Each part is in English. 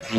Good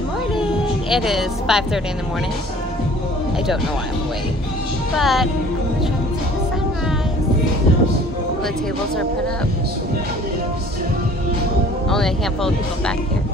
morning. It is 5.30 in the morning. I don't know why I'm awake, but I'm trying to see the sunrise. The tables are put up. Only a handful of people back here.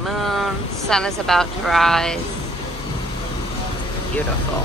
The moon, sun is about to rise. Beautiful.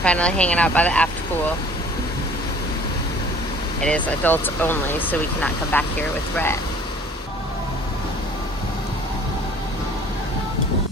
Finally hanging out by the aft pool. It is adults only, so we cannot come back here with Rhett.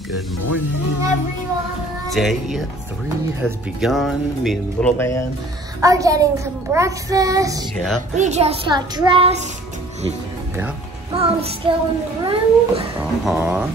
Good morning. Day three has begun. Me and little man. Are getting some breakfast. Yeah. We just got dressed. Yeah. Mom's still in the room. Uh huh.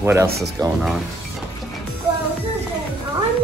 What else is going on? What else is going on?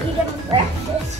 Eating breakfast.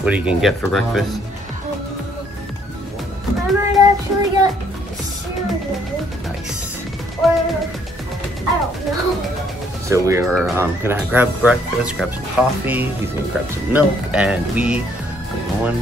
What are you gonna get for breakfast? Um, I might actually get cereal. nice. Or, I don't know. So we are um, gonna grab breakfast, grab some coffee. He's gonna grab some milk, and we are going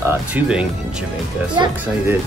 uh, tubing in Jamaica. So Yep. excited!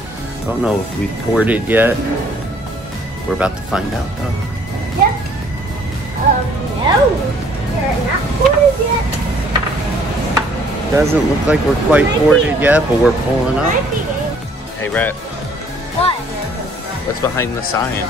I don't know if we've boarded yet. We're about to find out. though. Yep. Um, no. You're not boarded yet. Doesn't look like we're quite Might be. boarded yet, but we're pulling up. Hey, Rhett, What? what's behind the sign?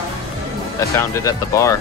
I found it at the bar.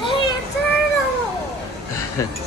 Hey, a turtle!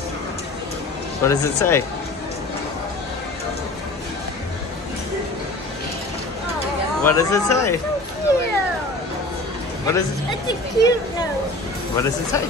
What does it say? What does it say? So cute. What does it? It's a cute nose. What does it say?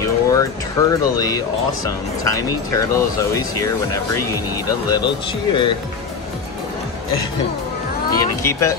You're turtly awesome. Tiny Turtle is always here whenever you need a little cheer. you gonna keep it?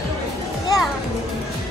Yeah.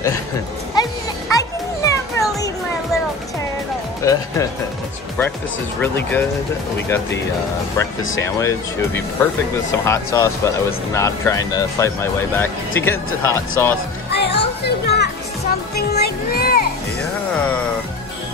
I, just, I can never leave my little turtle. breakfast is really good. We got the uh, breakfast sandwich. It would be perfect with some hot sauce, but I was not trying to fight my way back to get to hot sauce. I also got something like this. Yeah.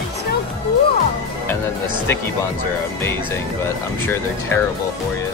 It's so cool. And then the sticky buns are amazing, but I'm sure they're terrible for you.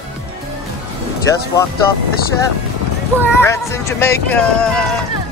We just walked off the ship. Wow. Brett's in Jamaica.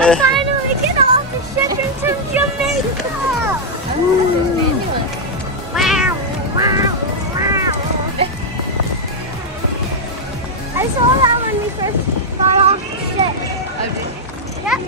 I finally get off the ship into Jamaica. I saw that when we first got off the ship. Yep.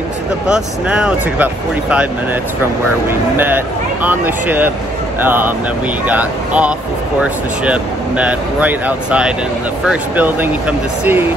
Into the bus now. It took about 45 minutes from where we met on the ship. Um, then we got off, of course, the ship, met right outside in the first building you come to see,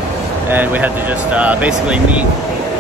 and we had to just uh, basically meet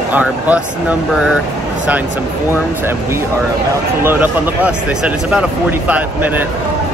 our bus number, sign some forms, and we are about to load up on the bus. They said it's about a 45 minute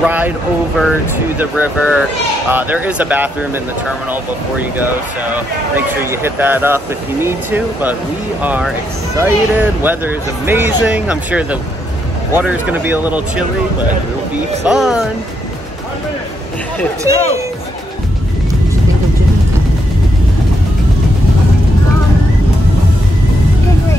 ride over to the river. Uh, there is a bathroom in the terminal before you go, so make sure you hit that up if you need to. But we are excited. Weather is amazing. I'm sure the water is going to be a little chilly, but it'll be fun.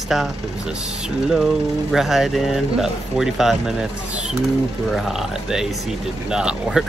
Stop. It was a slow ride in, about 45 minutes, super hot. The AC did not work,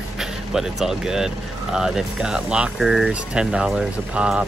but it's all good. Uh, they've got lockers, $10 a pop.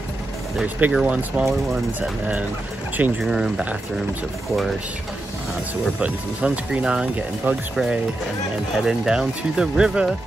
There's bigger ones, smaller ones, and then changing room, bathrooms, of course. Uh, so we're putting some sunscreen on, getting bug spray, and then heading down to the river.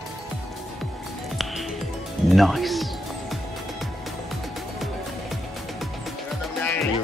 Nice.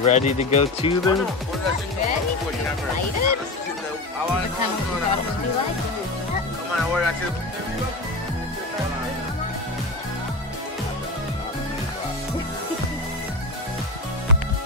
Ready to go to them? Ready? Excited? What time will you talk to me like?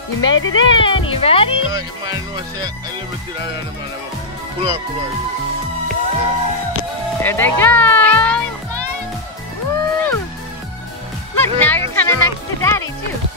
You made it in. You ready? There they go. Woo. Look, now you're kind of next to Daddy too.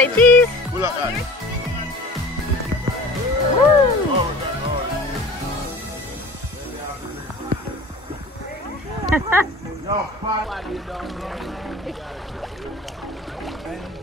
Right. Say cheese. Woo.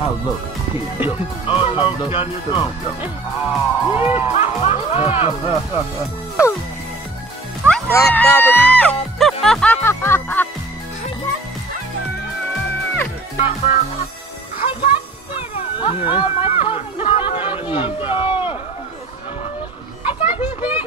Oh, look. Look. Oh, look, can you come? I touched it. Oh, my phone it. I touched it.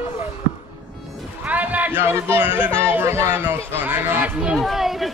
Yeah, we're going a little over a mile now, son. Hang on. Move it!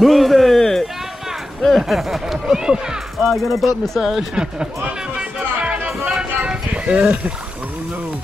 Oh, I got a butt massage. Oh, no.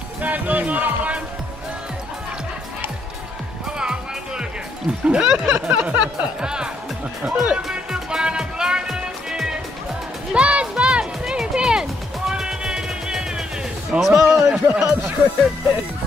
SpongeBob SquarePants.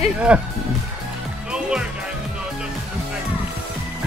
SpongeBob SquarePants.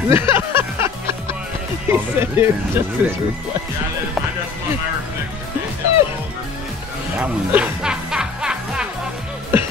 He said it was just his reflection. Yeah, I just want my reflection. That one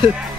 good.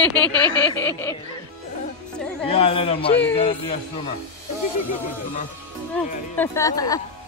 yeah, little man. You gotta be a swimmer.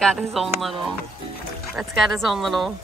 Got his own little. That's got his own little.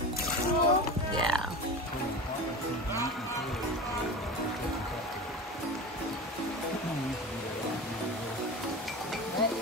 Yeah.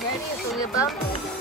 Ready? It's a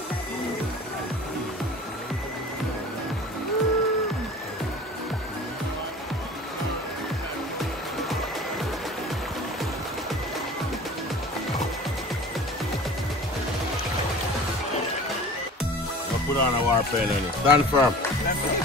on a war paint on it. Stand firm.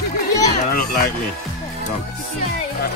You gotta look like me. Come.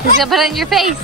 He's gonna put it in your face.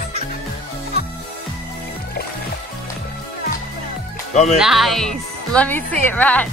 Come here. Nice. Let me see it, Rat.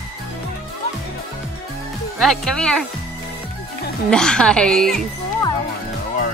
Rat, come here. Nice.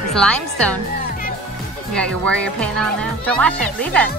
It's limestone. You got your warrior paint on now. Don't wash it. Leave it.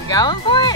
You going for it?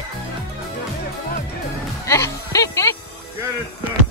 Get it, son.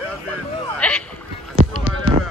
Yeah, baby, boy. Come on, Emma.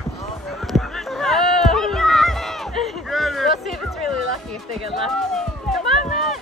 we'll see if it's really lucky if they get left. Come on, Rat.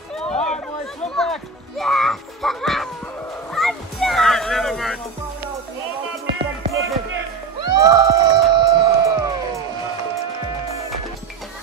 Yes. I'm Hey, done. little man.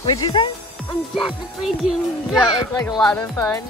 What'd you say? I'm definitely doing Yeah, that. it's like a lot of fun.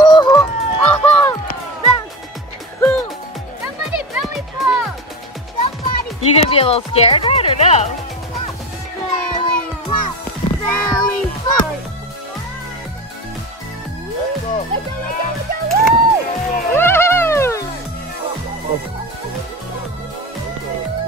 You gonna be a little scared, right, or no? belly pull. Belly pull. Let's go, let's go, let's go.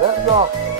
Let's go. Go,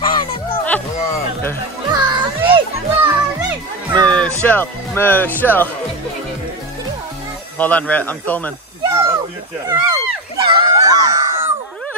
Come on. Michelle, Michelle. Hold on, Rhett. I'm filming. Your turn.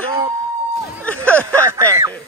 Go! That's the spirit!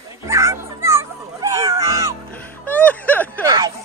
Let's!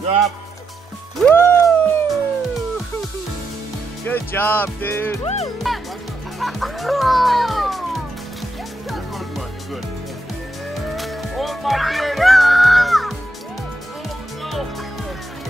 Drop. Woo! Good job, dude. Oh! You're good, man. You're good. Oh, my dear. Ah!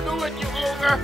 Do it, you ogre.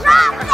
Drop it!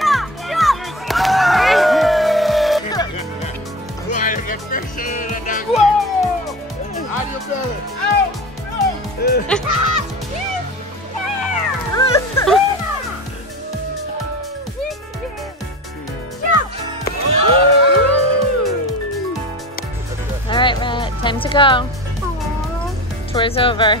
To go. Aw. Tour's over.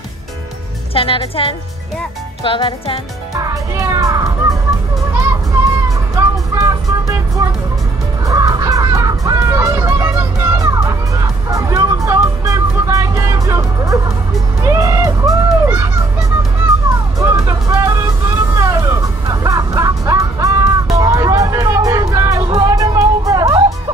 10 out of 10? Yeah. 12 out of 10? Go uh,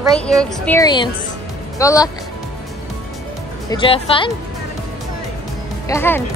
Look, you gotta rate your experience. Go look. Did you have fun? Go ahead.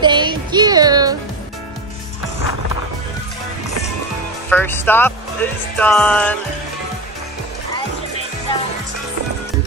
Thank you. First stop is done.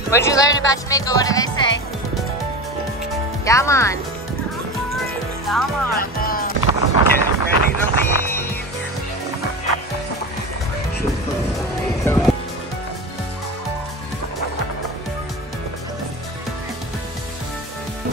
What'd you learn about Jamaica? What do they say? On. Come on. Getting ready to leave.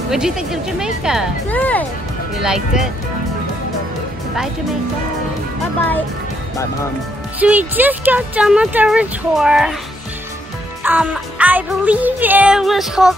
What'd you think of Jamaica? Good. You liked it? Bye, Jamaica. Bye bye. Bye, Mom. So we just got done with our tour. Um, I believe it was called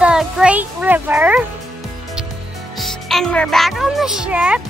the Great River. And we're back on the ship.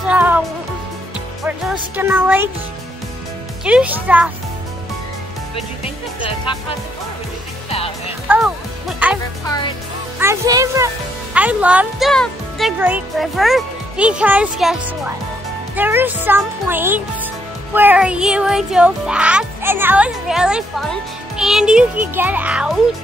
So we're just gonna like do stuff What'd you think of the top class tour? What'd you think about it? Oh, I, Favorite parts? my favorite, I love the, the Great River because guess what? There were some points where you would go fast and that was really fun and you could get out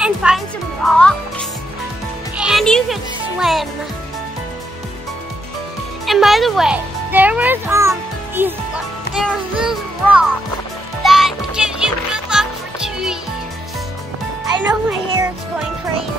and find some rocks and you could swim. And by the way, there was um these there was this rock know my hair is going crazy,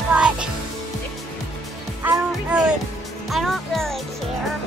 but I don't really I don't really care.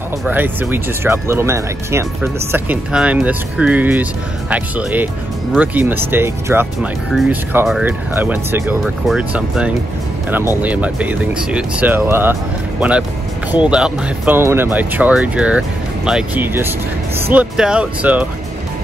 All right, so we just dropped Little Man I Camp for the second time this cruise. Actually, rookie mistake, dropped my cruise card. I went to go record something and I'm only in my bathing suit. So uh, when I pulled out my phone and my charger, my key just slipped out. So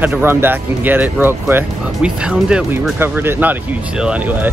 had to run back and get it real quick. But we found it, we recovered it. Not a huge deal anyway.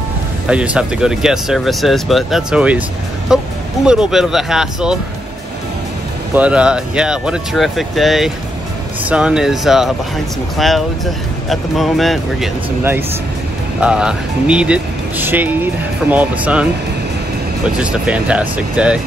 I just have to go to guest services, but that's always a little bit of a hassle. But uh, yeah, what a terrific day. Sun is uh, behind some clouds at the moment. We're getting some nice uh, needed shade from all the sun, but just a fantastic day.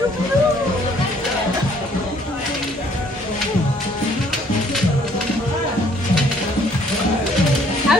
How'd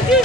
you...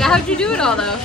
How'd you do it all though?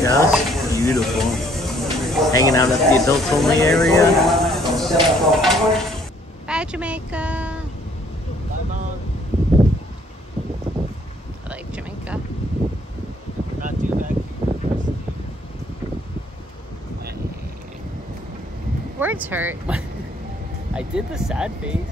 Just beautiful. Hanging out at the adults only area. Bye, Jamaica. I like Jamaica. Not too bad. Words hurt. I did the sad face.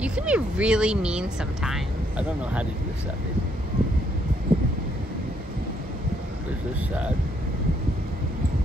You can be really mean sometimes. I don't know how to do a sad face. Is this sad?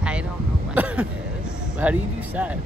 I don't know what it is. How do you do sad?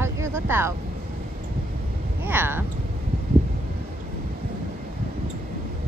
Out your lip out. Yeah.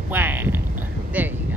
Wah. There you go.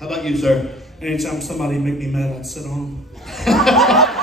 How about you, sir? Anytime somebody make me mad, I'd sit on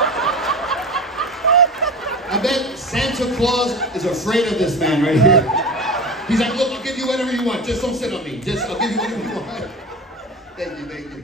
Santa Claus is afraid of this man right here. He's like, look, I'll give you whatever you want. Just don't sit on me. Just, I'll give you whatever you want. Thank you, thank you.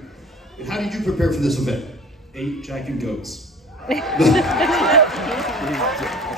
And how did you prepare for this event? Eight Jack and Goats. I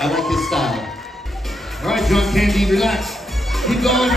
like his style. All right, John Candy, relax. Keep going.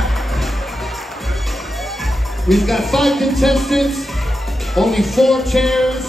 We've got five contestants, only four chairs.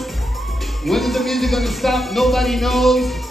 When is the music gonna stop? Nobody knows.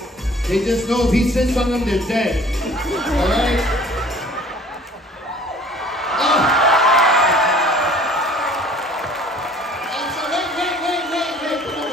They just know if he sits on them, they're dead. All right?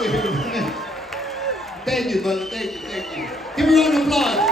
Here. Thank you, brother. Thank you, thank you. Give me a round of applause.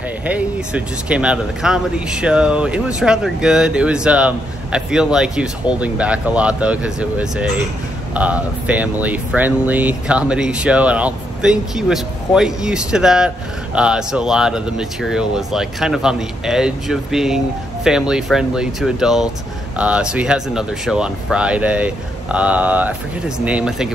Hey, hey, so just came out of the comedy show. It was rather good. It was, um, I feel like he was holding back a lot though, because it was a uh, family friendly comedy show, and I don't think he was quite used to that. Uh, so a lot of the material was like kind of on the edge of being family friendly to adult. Uh, so he has another show on Friday. Uh, I forget his name. I think it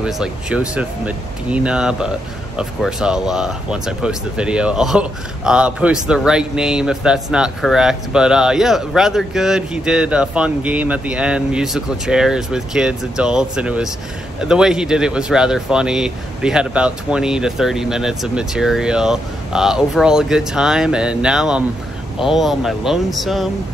was like Joseph Medina, but of course I'll uh, once I post the video, I'll uh, post the right name if that's not correct. But uh, yeah, rather good. He did a fun game at the end, musical chairs with kids, adults, and it was the way he did it was rather funny. he had about 20 to 30 minutes of material. Uh, overall, a good time, and now I'm all on my lonesome.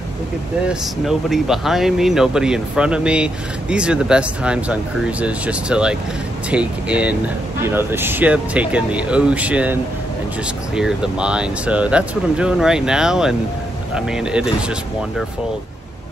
Look at this. Nobody behind me, nobody in front of me. These are the best times on cruises just to like take in, you know, the ship, take in the ocean, and just clear the mind. So that's what I'm doing right now. And I mean, it is just wonderful.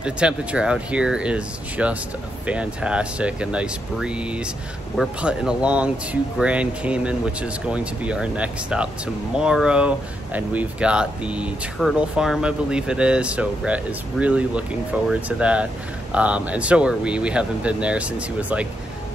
The temperature out here is just fantastic, a nice breeze. We're putting along to Grand Cayman, which is going to be our next stop tomorrow. And we've got the turtle farm, I believe it is. So Rhett is really looking forward to that. Um, and so are we. We haven't been there since he was like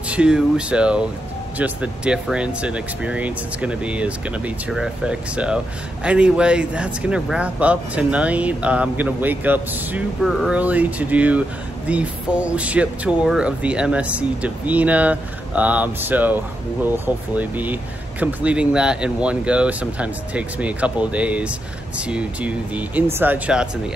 two, so just the difference in experience it's going to be is going to be terrific. So, anyway, that's going to wrap up tonight. I'm going to wake up super early to do the full ship tour of the MSC Divina. Um, so, we'll hopefully be completing that in one go. Sometimes it takes me a couple of days to do the inside shots and the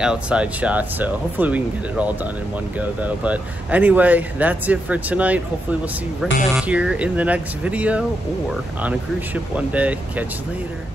outside shots. So hopefully we can get it all done in one go though. But anyway, that's it for tonight. Hopefully we'll see you right back here in the next video or on a cruise ship one day. Catch you later.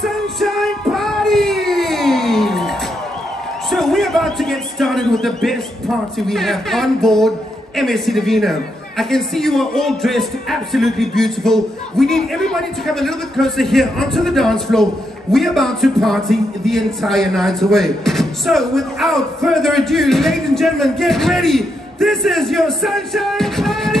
Get started with the best party we have on board MSC Divina. I can see you are all dressed absolutely beautiful. We need everybody to come a little bit closer here onto the dance floor. We're about to party the entire night away. So without further ado, ladies and gentlemen, get ready. This is your Sunshine Party!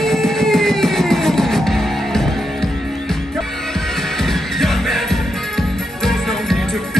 Young man, there's no need to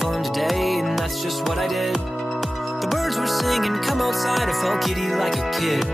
today, and that's just what I did. The birds were singing, come outside, I felt giddy like a kid.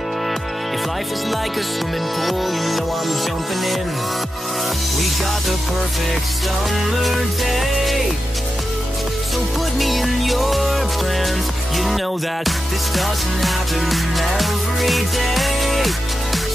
If life is like a swimming pool, you know I'm jumping in. We got the perfect summer day. So put me in your plans. You know that this doesn't happen every day.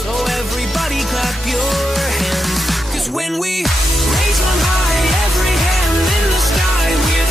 So everybody clap your hands. Cause when we raise them high, every hand in the sky, we're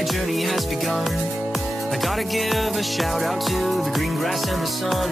my journey has begun. I gotta give a shout out to the green grass and the sun.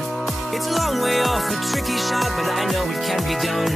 It's a long way off, a tricky shot, but I know it can be done.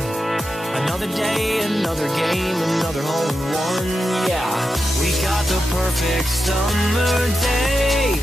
Another day, another game, another hole in one. Yeah, we got the perfect summer day.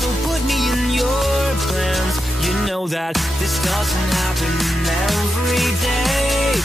So put me in your plans. You know that this doesn't happen every day.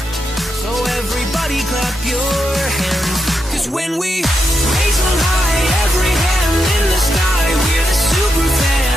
So everybody clap your hands. Cause when we raise them high, every hand in the sky, we're the super fans.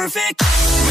Perfect.